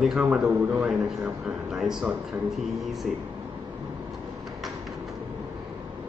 ที่เข้ามาดูด้วยนะครับไลฟ์สดครั้งที่ 20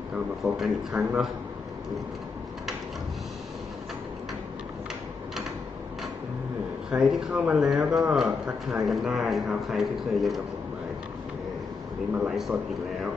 ก็มาพบกันอีกครั้งเนาะใครที่เข้ามาแล้วก็ทักทายกันได้นะครับ ใครที่เคยเรียนกับผมไปวันนี้มาไลฟ์สดอีกแล้ว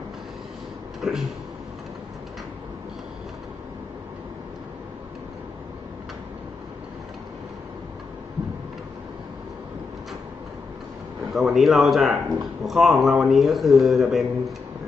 ก็วันนี้เราจะหัวข้อของเราวันนี้ก็คือจะเป็น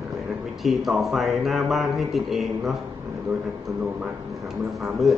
อะไรนะวิธีต่อไฟหน้าบ้านให้ติดเองเนาะโดยอัตโนมัตินะครับ เมื่อฟ้ามืด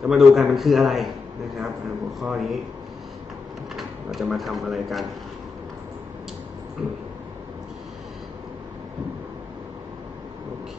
จะมาดูกันมันคืออะไรนะครับหัวข้อนี้ เราจะมาทำอะไรกันโอเค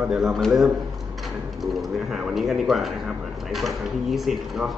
ก็เดี๋ยวเรามาเริ่มดูเนื้อหาวันนี้กันดีกว่านะครับไลฟ์สดครั้งที่ 20 เนาะ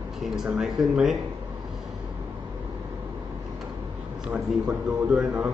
โอเคสไลด์ขึ้นไหม สวัสดีคนดูด้วยเนาะ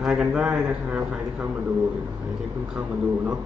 ทายกันได้นะครับใครที่เข้ามาดูใครที่เพิ่งเข้ามาดูเนาะ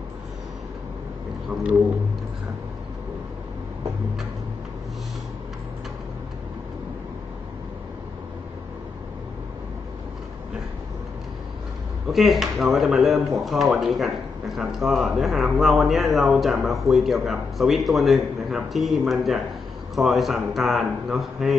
เป็นความรู้นะครับโอเค เราก็จะมาเริ่มหัวข้อวันนี้กันนะครับ ก็เนื้อหาของเราวันนี้เราจะมาคุยเกี่ยวกับสวิตตัวหนึ่งนะครับ ที่มันจะคอยสั่งการเนาะให้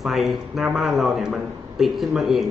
ไฟหน้าบ้านเราเนี่ยมันติดขึ้นมาเอง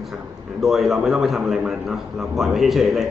นะครับโดยเราไม่ต้องไปทำอะไรมันเนาะเราปล่อยไว้เฉยๆเลย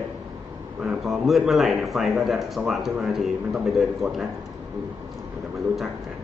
อาพอมืดเมื่อไหร่เนี่ยไฟก็จะสว่างขึ้นมาทีไม่ต้องไปเดินกดแล้วเดี๋ยวมารู้จักกัน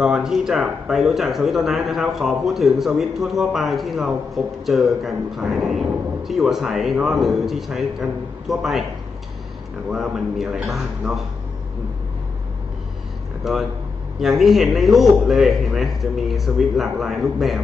ก่อนที่จะไปรู้จักสวิตตัวนั้นนะครับ ขอพูดถึงสวิตทั่ว ๆ ไปที่เราพบเจอกันภายในที่อยู่อาศัยเนาะหรือที่ใช้กันทั่วไปว่ามันมีอะไรบ้างเนาะแล้วก็อย่างที่เห็นในรูปเลยเห็นไหมจะมีสวิตหลากหลายรูปแบบ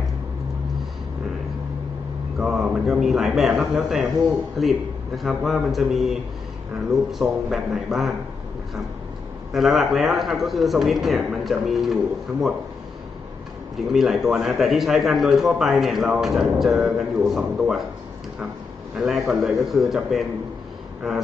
ก็มันก็มีหลายแบบนะแล้วแต่ผู้ผลิตนะครับว่ามันจะมีรูปทรงแบบไหนบ้างนะครับแต่หลักๆแล้วนะครับก็คือสวิตช์เนี่ยมันจะมีอยู่ทั้งหมดจริงก็มีหลายตัวนะ แต่ที่ใช้กันโดยทั่วไปเนี่ยเราจะเจอกันอยู่ 2 ตัวนะครับอันแรกก่อนเลยก็คือจะเป็น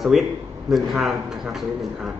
สวิตช์หนึ่งทางนะครับสวิตช์หนึ่งทาง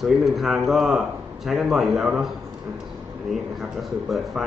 สวิตช์หนึ่งทางก็ใช้กันบ่อยอยู่แล้วเนาะอันนี้นะครับก็คือเปิดไฟ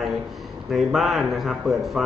ในบ้านนะครับ เปิดไฟ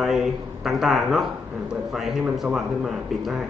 ต่างๆเนาะเปิดไฟให้มันสว่างขึ้นมาปิดได้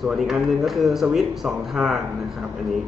ส่วนอีกอันหนึงก็คือสวิตช์สองทางนะครับ อันนี้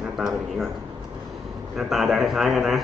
หน้าตาเป็นอย่างนี้ก่อน หน้าตาจะคล้ายๆกันนะ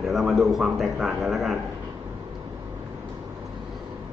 เดี๋ยวเรามาดูความแตกต่างกันแล้วกัน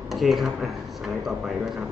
โอเคครับอะสไลด์ต่อไปด้วยครับ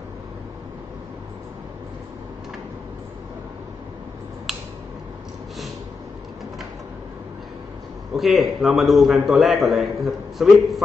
โอเค เรามาดูกันตัวแรกก่อนเลยนะครับสวิตไฟ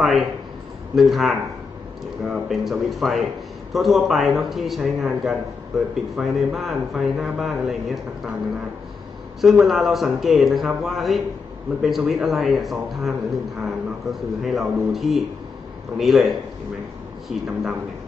หนึ่งทางก็เป็นสวิตไฟทั่วๆไปเนาะที่ใช้งานกันเปิดปิดไฟในบ้านไฟหน้าบ้านอะไรอย่างเงี้ยต่างๆนานาซึ่งเวลาเราสังเกตนะครับว่าเฮ้ยมันเป็นสวิตอะไรอะสองทางหรือหนึ่งทางเนาะก็คือให้เราดูที่ตรงนี้เลยเห็นไหมขีดดำๆเนี่ย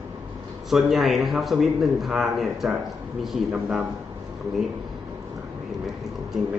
ส่วนใหญ่นะครับสวิตหนึ่งทางเนี่ยจะมีขีดดำๆตรงนี้เห็นไหมเห็นของจริงไหม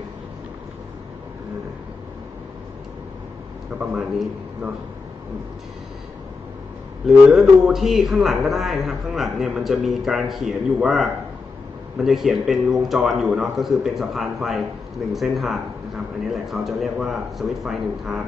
ก็ประมาณนี้เนาะหรือดูที่ข้างหลังก็ได้นะครับ ข้างหลังเนี่ยมันจะมีการเขียนอยู่ว่า มันจะเขียนเป็นวงจรอยู่เนาะก็คือเป็นสะพานไฟหนึ่งเส้นทางนะครับ อันนี้แหละเขาจะเรียกว่าสวิตช์ไฟหนึ่งทาง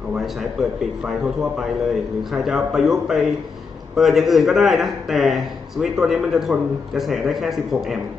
เอาไว้ใช้เปิดปิดไฟทั่ว ๆ ไปเลย หรือใครจะประยุกต์ไปเปิดอย่างอื่นก็ได้นะ แต่สวิตช์ตัวนี้มันจะทนกระแสได้แค่ 16 แอมป์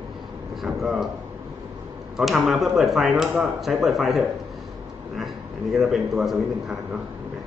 นะครับก็เขาทำมาเพื่อเปิดไฟเนาะก็ใช้เปิดไฟเถอะ นะอันนี้ก็จะเป็นตัวสวิตช์หนึ่งทางเนาะเห็นไหม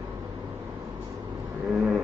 อ่า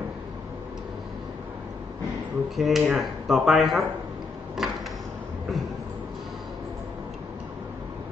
โอเคอะต่อไปครับ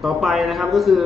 ต่อไปนะครับก็คือ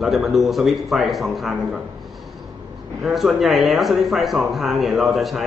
เราจะมาดูสวิตช์ไฟสองทางกันก่อนส่วนใหญ่แล้วสวิตช์ไฟสองทางเนี่ยเราจะใช้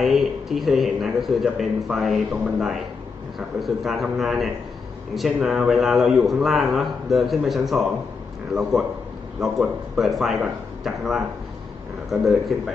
ที่เคยเห็นนะก็คือจะเป็นไฟตรงบันไดนะครับก็คือการทำงานเนี่ยอย่างเช่นนะเวลาเราอยู่ข้างล่างเนาะเดินขึ้นไปชั้นสองเรากด เรากดเปิดไฟก่อนจากข้างล่างก็เดินขึ้นไป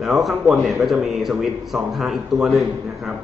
แล้วข้างบนเนี่ยก็จะมีสวิตช์สองทางอีกตัวหนึ่งนะครับ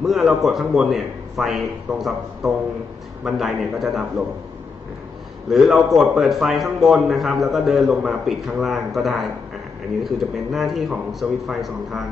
เมื่อเรากดข้างบนเนี่ยไฟตรงสับตรงบันไดเนี่ยก็จะดับลง หรือเรากดเปิดไฟข้างบนนะครับ แล้วก็เดินลงมาปิดข้างล่างก็ได้ อันนี้ก็คือจะเป็นหน้าที่ของสวิตช์ไฟสองทาง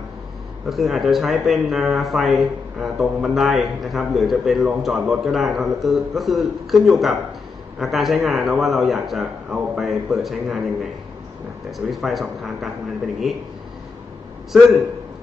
ก็คืออาจจะใช้เป็นไฟตรงบันไดนะครับ หรือจะเป็นโรงจอดรถก็ได้นะแล้วก็ก็คือขึ้นอยู่กับ อาการใช้งานนะว่าเราอยากจะเอาไปเปิดใช้งานยังไงนะแต่สวิตช์ไฟสองทางการทำงานเป็นอย่างนี้ ซึ่ง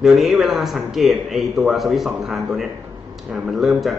เดี๋ยวนี้เวลาสังเกตไอตัวสวิตช์สองทางตัวเนี้ยมันเริ่มจะ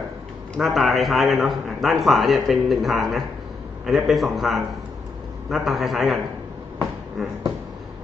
หน้าตาคล้ายๆกันเนาะด้านขวาเนี่ยเป็นหนึ่งทางนะอันนี้เป็นสองทางหน้าตาคล้ายๆกัน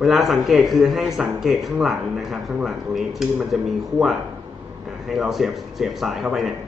เวลาสังเกตคือให้สังเกตข้างหลังนะครับ ข้างหลังตรงนี้ที่มันจะมีขั้วให้เราเสียบเสียบสายเข้าไปเนี่ย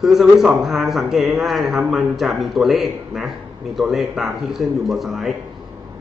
คือสวิตช์สองทางสังเกตง่ายๆนะครับ มันจะมีตัวเลขนะ มีตัวเลขตามที่ขึ้นอยู่บนสไลด์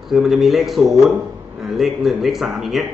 คือมันจะมีเลขศูนย์เลขหนึ่งเลขสามอย่างเงี้ย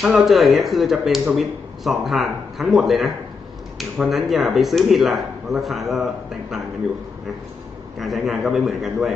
ถ้าเราเจออย่างเงี้ยคือจะเป็นสวิตช์สองทางทั้งหมดเลยนะ เพราะนั้นอย่าไปซื้อผิดล่ะ เพราะราคาก็แตกต่างกันอยู่นะ การใช้งานก็ไม่เหมือนกันด้วย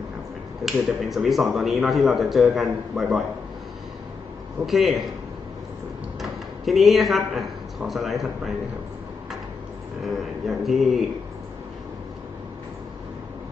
นะครับ ก็คือจะเป็นสวิตช์สองตัวนี้เนาะที่เราจะเจอกันบ่อยๆ โอเค ทีนี้นะครับอะขอสไลด์ถัดไปนะครับ อย่างที่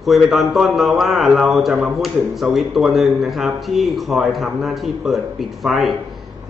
คุยไปตอนต้นเนาะว่าเราจะมาพูดถึงสวิตตัวหนึ่งนะครับ ที่คอยทำหน้าที่เปิดปิดไฟ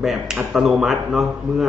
แบบอัตโนมัติเนาะเมื่อ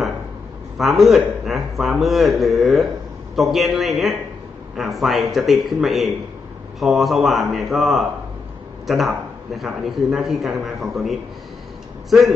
ฟ้ามืดนะฟ้ามืดหรือตกเย็นอะไรเงี้ยไฟจะติดขึ้นมาเอง พอสว่างเนี่ยก็จะดับนะครับ อันนี้คือหน้าที่การทำงานของตัวนี้ ซึ่ง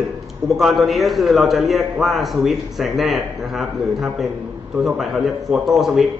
อุปกรณ์ตัวนี้ก็คือเราจะเรียกว่าสวิตช์แสงแดดนะครับ หรือถ้าเป็นทั่วๆไปเขาเรียกโฟโต้สวิตช์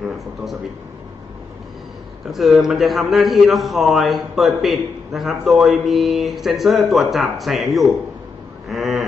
อ่าโฟโต้สวิตช์ก็คือมันจะทำหน้าที่นะคอยเปิดปิดนะครับ โดยมีเซ็นเซอร์ตรวจจับแสงอยู่อ่า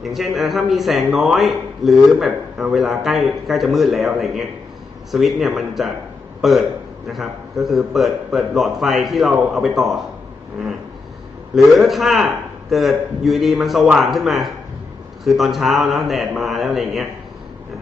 อย่างเช่นถ้ามีแสงน้อยหรือแบบเวลาใกล้ใกล้จะมืดแล้วอะไรเงี้ยสวิตช์เนี่ยมันจะเปิดนะครับ ก็คือเปิดเปิดหลอดไฟที่เราเอาไปต่ออ่าหรือถ้า เกิดอยู่ดีมันสว่างขึ้นมา คือตอนเช้านะแดดมาแล้วอะไรเงี้ย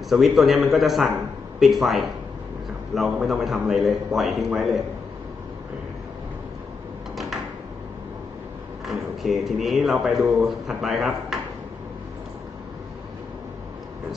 สวิตตัวนี้มันก็จะสั่งปิดไฟนะครับเราก็ไม่ต้องไปทำอะไรเลย ปล่อยทิ้งไว้เลยโอเค ทีนี้เราไปดูถัดไปครับ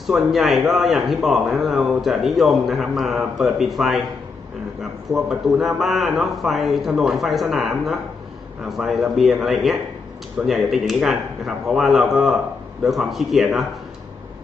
ส่วนใหญ่ก็อย่างที่บอกนะเราจะนิยมนะครับมาเปิดปิดไฟกับพวกประตูหน้าบ้านเนาะไฟถนนไฟสนามเนาะไฟระเบียงอะไรอย่างเงี้ย ส่วนใหญ่จะติดอย่างนี้กันนะครับ เพราะว่าเราก็ด้วยความขี้เกียจนะ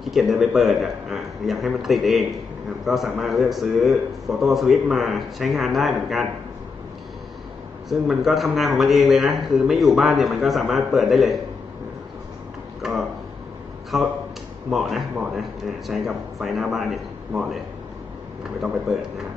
ขี้เกียจเดินไปเปิดอะอยากให้มันติดเองนะครับก็สามารถเลือกซื้อโฟโต้สวิตมาใช้งานได้เหมือนกัน ซึ่งมันก็ทำงานของมันเองเลยนะ คือไม่อยู่บ้านเนี่ยมันก็สามารถเปิดได้เลย ก็เข้าเหมาะนะเหมาะนะใช้กับไฟหน้าบ้านเนี่ยเหมาะเลย ไม่ต้องไปเปิดนะครับ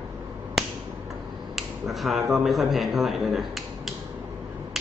ราคาก็ไม่ค่อยแพงเท่าไหร่ด้วยนะ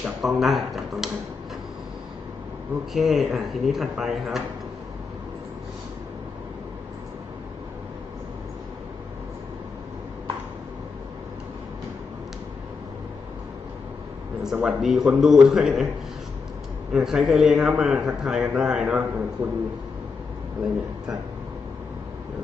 จับต้องได้จับต้องได้ โอเค อะ ทีนี้ถัดไปครับเออสวัสดีคนดูด้วยนะเออใครเคยเรียนครับมาทักทายกันได้เนาะคุณอะไรเนี่ยทัก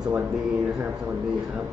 สวัสดีนะครับ สวัสดีครับ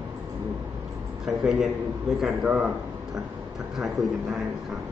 ใครเคยเรียนด้วยกันก็ทักทักทายคุยกันได้นะครับ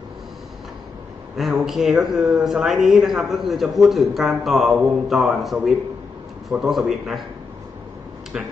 อ่าโอเคก็คือสไลด์นี้นะครับก็คือจะพูดถึงการต่อวงจรสวิตช์โฟโต้สวิตช์นะอะ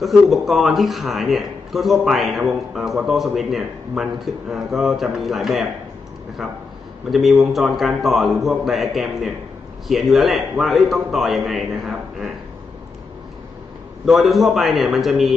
ก็คืออุปกรณ์ที่ขายเนี่ยทั่วๆไปนะวงโฟโต้สวิตช์เนี่ยมันก็จะมีหลายแบบนะครับมันจะมีวงจรการต่อหรือพวกไดอะแกรมเนี่ยเขียนอยู่แล้วแหละว่าเอ้ยต้องต่อยังไงนะครับอ่าโดยโดยทั่วไปเนี่ยมันจะมี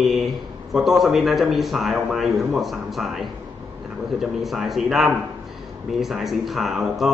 โฟโต้สวิตช์นะจะมีสายออกมาอยู่ทั้งหมด 3 สายนะครับก็คือจะมีสายสีดำ มีสายสีขาวแล้วก็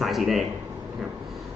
สายสีแดงนะครับ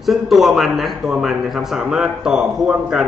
ซึ่งตัวมันนะตัวมันนะครับสามารถต่อพ่วงกัน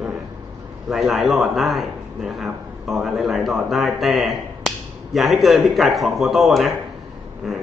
อ่าหลายๆ หลอดได้นะครับ ต่อกันหลาย ๆ หลอดได้แต่ อย่าให้เกินพิกัดของโฟโต้นะ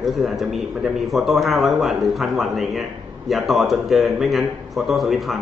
ก็คืออาจจะมีมันจะมีโฟโต้500 วัตต์หรือพันวัตต์อะไรเงี้ยอย่าต่อจนเกินไม่งั้นโฟโต้สวิตช์พัง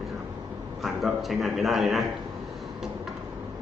นะครับพังก็ใช้งานไม่ได้เลยนะ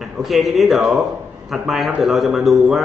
อะโอเคทีนี้เดี๋ยวถัดไปครับเดี๋ยวเราจะมาดูว่า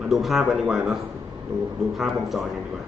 มาดูภาพกันดีกว่าเนาะ ดูดูภาพวงจรกันดีกว่า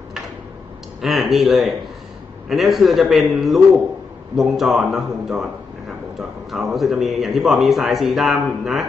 อ่านี่เลย อันนี้คือจะเป็นรูปวงจรนะวงจรนะครับวงจรของเขาก็คือจะมีอย่างที่บอกมีสายสีดำนะ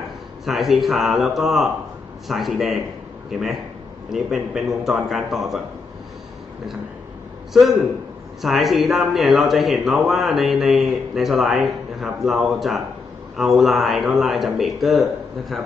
สายสีขาวแล้วก็สายสีแดงเห็นไหมอันนี้เป็นเป็นวงจรการต่อก่อนนะครับซึ่งสายสีดำเนี่ยเราจะเห็นเนาะว่าในในในสไลด์นะครับ เราจะเอาลายเนาะลายจากเบรกเกอร์นะครับ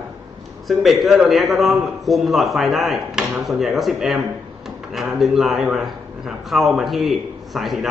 ซึ่งเบรกเกอร์ตัวนี้ก็ต้องคุมหลอดไฟได้นะครับ ส่วนใหญ่ก็ 10 แอมป์นะดึงลายมานะครับเข้ามาที่สายสีด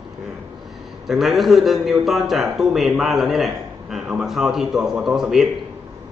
ำจากนั้นก็คือดึงนิวตันจากตู้เมนบ้านแล้วนี่แหละเอามาเข้าที่ตัวโฟโต้สวิตช์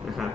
นะครับ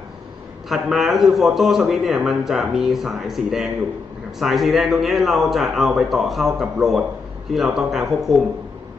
ถัดมาก็คือโฟโต้สวิตช์เนี่ยมันจะมีสายสีแดงอยู่นะครับสายสีแดงตรงนี้เราจะเอาไปต่อเข้ากับโหลดที่เราต้องการควบคุม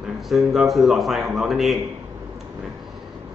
นะซึ่งก็คือหลอดไฟของเรานั่นเองนะ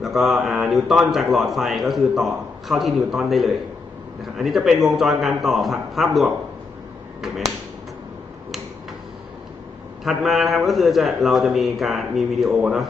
แล้วก็นิวตันจากหลอดไฟก็คือต่อ เข้าที่นิวตันได้เลยนะครับอันนี้จะเป็นวงจรการต่อภาพรวมเห็นไหมถัดมานะครับก็คือจะเราจะมีการมีวิดีโอเนาะ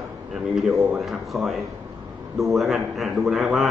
มีวิดีโอนะครับ คอยดูแล้วกันอ่าดูนะว่า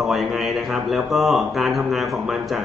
ต่อยังไงนะครับ แล้วก็การทำงานของมันจะ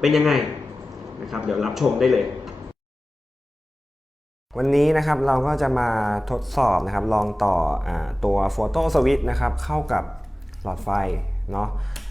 เป็นยังไงนะครับ เดี๋ยวรับชมได้เลย วันนี้นะครับเราก็จะมาทดสอบนะครับ ลองต่ออตัวโฟโต้สวิตช์นะครับ เข้ากับหลอดไฟ เนาะ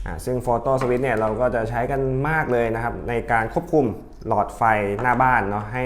ะซึ่งโฟโต้สวิตช์เนี่ยเราก็จะใช้กันมากเลยนะครับ ในการควบคุมหลอดไฟหน้าบ้านเนาะให้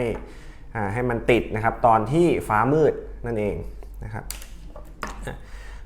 อ่าให้มันติดนะครับ ตอนที่ฟ้ามืดนั่นเองนะครับ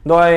โดย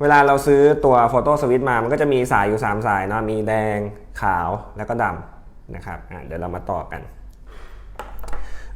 เวลาเราซื้อตัวโฟโต้สวิตช์มา มันก็จะมีสายอยู่ 3 สายเนาะมีแดงขาวแล้วก็ดำนะครับอะเดี๋ยวเรามาต่อกัน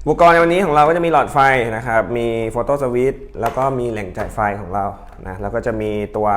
อุปกรณ์ในวันนี้ของเราก็จะมีหลอดไฟนะครับ มีโฟโต้สวิตช์แล้วก็มีแหล่งจ่ายไฟของเรานะแล้วก็จะมีตัว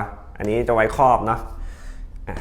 อันนี้จะไว้ครอบเนาะะ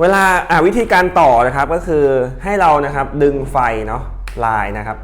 เวลาวิธีการต่อนะครับก็คือให้เรานะครับดึงไฟเนาะลายนะครับ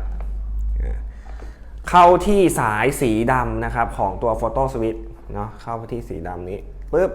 เข้าที่สายสีดำนะครับของตัวโฟโต้สวิตช์เนาะเข้าที่สีดำนี้ปุ๊บ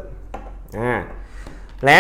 อ่าและ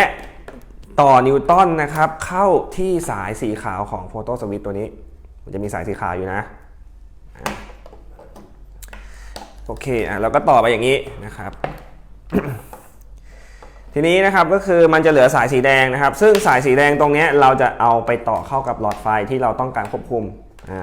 ต่อนิวตันนะครับเข้าที่สายสีขาวของโฟโต้สวิตตัวนี้ มันจะมีสายสีขาวอยู่นะโอเคอะเราก็ต่อไปอย่างนี้นะครับ ทีนี้นะครับก็คือมันจะเหลือสายสีแดงนะครับ ซึ่งสายสีแดงตรงนี้เราจะเอาไปต่อเข้ากับหลอดไฟที่เราต้องการควบคุมอ่า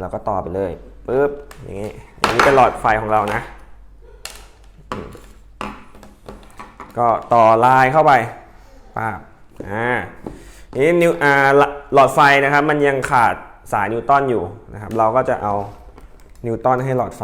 เราก็ต่อไปเลยปุ๊บอย่างนี้อย่างนี้เป็นหลอดไฟของเรานะ ก็ต่อลายเข้าไปป้าบอ่าทีนี้นิวอ่าหลอดไฟนะครับมันยังขาดสายนิวตันอยู่นะครับ เราก็จะเอานิวตันให้หลอดไฟ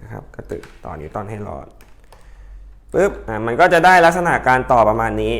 นะครับ ก็ตึกต่อนิวตันให้หลอด ปุ๊บอ่ามันก็จะได้ลักษณะการต่อประมาณนี้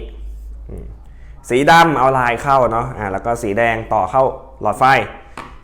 สีดำเอาลายเข้าเนาะอ่าแล้วก็สีแดงต่อเข้าหลอดไฟ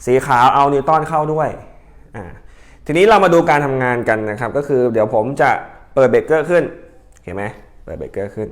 สีขาวเอานิวตันเข้าด้วยอ่าทีนี้เรามาดูการทำงานกันนะครับ ก็คือเดี๋ยวผมจะเปิดเบรกเกอร์ขึ้นเห็นไหมเปิดเบรกเกอร์ขึ้น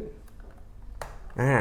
อ่า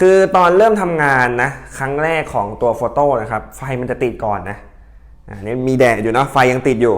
คือตอนเริ่มทำงานนะครั้งแรกของตัวโฟโต้นะครับ ไฟมันจะติดก่อนนะอ่านี่มีแดดอยู่เนาะไฟยังติดอยู่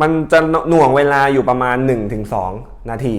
มันจะหน่วงเวลาอยู่ประมาณ 1-2 นาที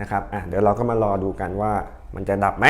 นะครับอะเดี๋ยวเราก็มารอดูกันว่ามันจะดับไหม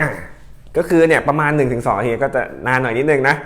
อ่าก็คือเนี่ยประมาณ 1-2นาทีก็จะนานหน่อยนิดนึงนะ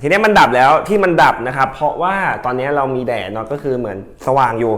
ทีนี้มันดับแล้วที่มันดับนะครับ เพราะว่าตอนนี้เรามีแดดเนาะก็คือเหมือนสว่างอยู่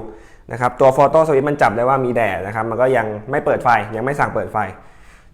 นะครับตัวโฟโต้สวิตมันจับได้ว่ามีแดดนะครับมันก็ยังไม่เปิดไฟยังไม่สั่งเปิดไฟ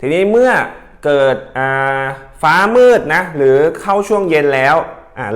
ทีนี้เมื่อเกิดฟ้ามืดนะหรือเข้าช่วงเย็นแล้ว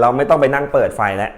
เราไม่ต้องไปนั่งเปิดไฟแล้ว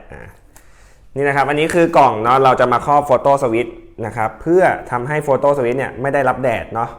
นี่นะครับอันนี้คือกล่องเนาะเราจะมาครอบโฟโต้สวิตนะครับเพื่อทำให้โฟโต้สวิตเนี่ยไม่ได้รับแดดเนาะ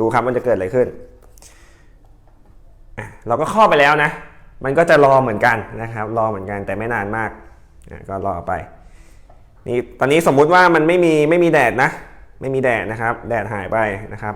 ดูครับมันจะเกิดอะไรขึ้น เราก็ครอบไปแล้วนะ มันก็จะรอเหมือนกันนะครับ รอเหมือนกันแต่ไม่นานมากก็รอไปนี่ตอนนี้สมมุติว่ามันไม่มีไม่มีแดดนะ ไม่มีแดดนะครับ แดดหายไปนะครับ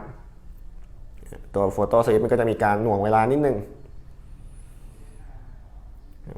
ตัวโฟโต้สวิตมันก็จะมีการหน่วงเวลานิดนึง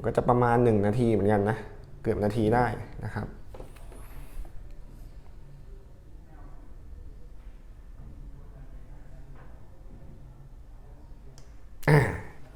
ก็จะประมาณ 1 นาทีเหมือนกันนะ เกือบนาทีได้นะครับ อะ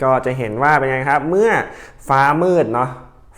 ก็จะเห็นว่าเป็นไงครับ เมื่อฟ้ามืดเนาะ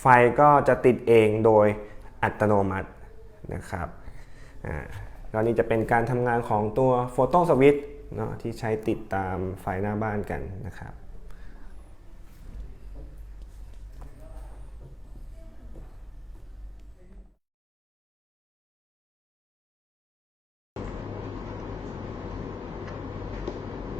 ไฟก็จะติดเองโดยอัตโนมัตินะครับอ่าแล้วนี่จะเป็นการทำงานของตัวโฟโต้สวิตเนาะที่ใช้ติดตามไฟหน้าบ้านกันนะครับ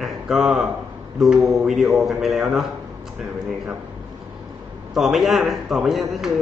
อะก็ ดูวิดีโอกันไปแล้วเนาะอ่าเป็นไงครับ ต่อไม่ยากนะ ต่อไม่ยากก็คือ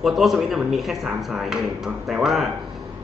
โ o โต้สวิตช์เนี่ยมันมีแค่3สายเองเนาะแต่ว่า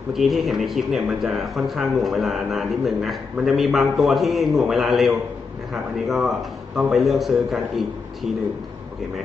เมื่อกี้ที่เห็นในคลิปเนี่ยมันจะค่อนข้างหน่วงเวลานานนิดนึงนะ มันจะมีบางตัวที่หน่วงเวลาเร็วนะครับ อันนี้ก็ต้องไปเลือกซื้อกันอีกทีหนึ่งโอเคไหม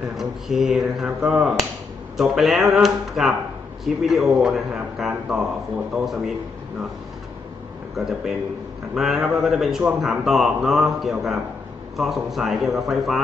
อ่าโอเคนะครับ ก็จบไปแล้วเนาะกับคลิปวิดีโอนะครับ การต่อโฟโต้สวิตช์เนาะก็จะเป็น ถัดมานะครับแล้วก็จะเป็นช่วงถามตอบเนาะเกี่ยวกับข้อสงสัยเกี่ยวกับไฟฟ้า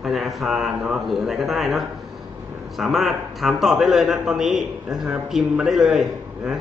ภายในอาคารเนาะหรืออะไรก็ได้เนาะสามารถถามตอบได้เลยนะตอนนี้นะครับพิมพ์มาได้เลยนะ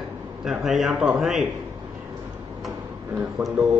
จะพยายามตอบให้อ่าคนดู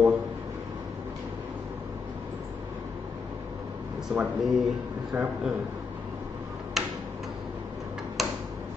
สวัสดีนะครับเออ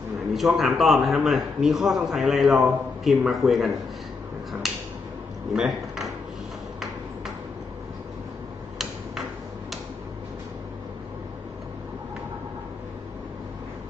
อ่ามีช่วงถามตอบนะครับมามีข้อสงสัยอะไรเราพิมพ์มาคุยกันนะครับ มีไหม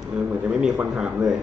เออเหมือนจะไม่มีคนถามเลย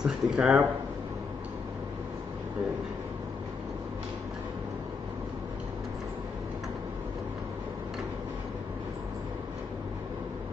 สวัสดีครับเออ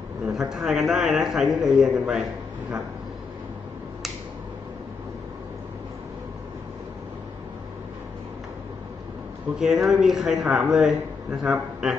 เออ ทักทายกันได้นะ ใครที่เคยเรียนกันไปนะครับโอเคถ้าไม่มีใครถามเลยนะครับอะ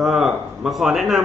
ก็มาขอแนะนำ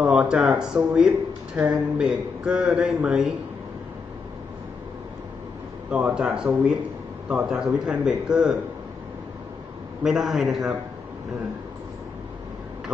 ต่อจากสวิตแทนเบเกอร์ได้ไหม ต่อจากสวิตต่อจากสวิตแทนเบเกอร์ไม่ได้นะครับอ่า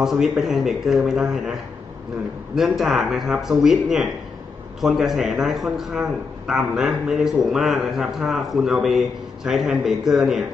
เอาสวิตไปแทนเบเกอร์ไม่ได้นะ เนื่องจากนะครับสวิตเนี่ยทนกระแสได้ค่อนข้างต่ำนะ ไม่ได้สูงมากนะครับ ถ้าคุณเอาไปใช้แทนเบเกอร์เนี่ย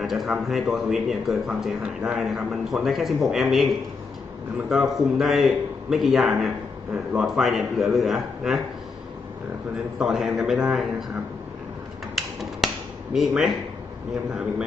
อาจจะทำให้ตัวสวิตเนี่ยเกิดความเสียหายได้นะครับ มันทนได้แค่ 16 แอมป์เองมันก็คุมได้ไม่กี่อย่างเนี่ยหลอดไฟเนี่ยเหลือๆนะเพราะฉะนั้นต่อแทนกันไม่ได้นะครับ มีอีกไหมมีคำถามอีกไหม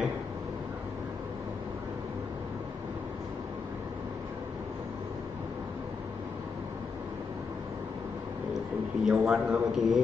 เออ คุณปิยวัฒน์เนอะเมื่อกี้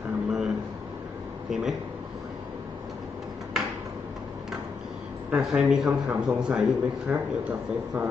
ถามมาโอเคไหมอะใครมีคำถามสงสัยอีกไหมครับเกี่ยวกับไฟฟ้า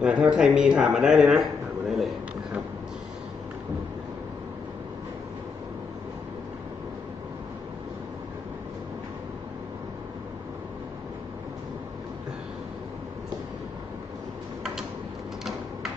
อ่ถ้าใครมีถามมาได้เลยนะ ถามมาได้เลยนะครับ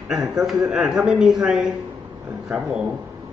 อะ ก็คืออะถ้าไม่มีใครอะครับผม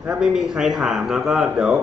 ถ้าไม่มีใครถามแล้วก็เดี๋ยว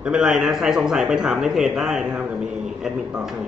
ไม่เป็นไรนะ ใครสงสัยไปถามในเพจได้นะครับเดี๋ยวมีแอดมินตอบให้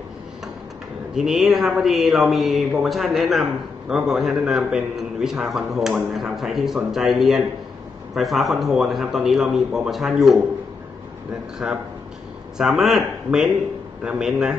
ทีนี้นะครับพอดีเรามีโปรโมชั่นแนะนำเนาะโปรโมชั่นแนะนำเป็นวิชาคอนโทรลนะครับใครที่สนใจเรียนไฟฟ้าคอนโทรลนะครับ ตอนนี้เรามีโปรโมชั่นอยู่นะครับ สามารถเม้นต์นะเม้นต์นะ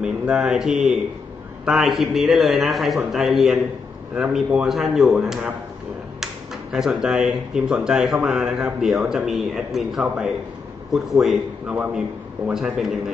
เม้นต์ได้ที่ใต้คลิปนี้ได้เลยนะ ใครสนใจเรียนนะครับมีโปรโมชั่นอยู่นะครับ รสนใจพิมพ์สนใจเข้ามานะครับ เดี๋ยวจะมีแอดมินเข้าไปพูดคุยนะว่ามีโปรโมชั่นเป็นยังไง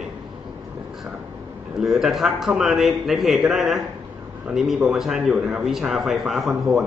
นะครับหรือจะทักเข้ามาในในเพจก็ได้นะ ตอนนี้มีโปรโมชั่นอยู่นะครับ วิชาไฟฟ้าคอนโทรล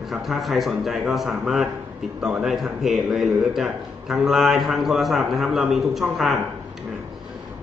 นะครับถ้าใครสนใจก็สามารถติดต่อได้ทางเพจเลย หรือจะทางไลน์ทางโทรศัพท์นะครับ เรามีทุกช่องทาง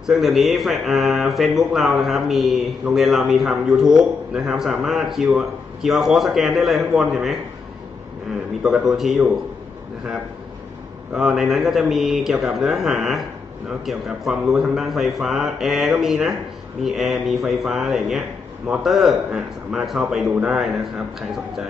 ซึ่งเดี๋ยวนี้เฟซบุ๊กเรานะครับ มีโรงเรียนเรามีทำ YouTube นะครับ สามารถ Q QR code สแกนได้เลยข้างบนเห็นไหม มีตัวการ์ตูนชี้อยู่นะครับ ก็ในนั้นก็จะมีเกี่ยวกับเนื้อหาเนาะเกี่ยวกับความรู้ทางด้านไฟฟ้าแอร์ก็มีนะ มีแอร์มีไฟฟ้าอะไรอย่างเงี้ยมอเตอร์อะสามารถเข้าไปดูได้นะครับ ใครสนใจ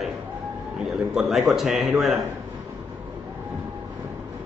อย่าลืมกดไลค์กดแชร์ให้ด้วยล่ะ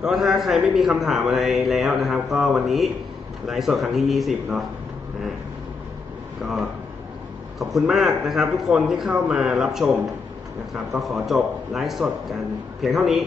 ก็ถ้าใครไม่มีคำถามอะไรแล้วนะครับ ก็วันนี้ไลฟ์สดครั้งที่ 20 เนาะอ่าก็ขอบคุณมากนะครับ ทุกคนที่เข้ามารับชม นะครับ ก็ขอจบไลฟ์สดกันเพียงเท่านี้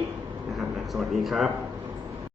นะครับ สวัสดีครับ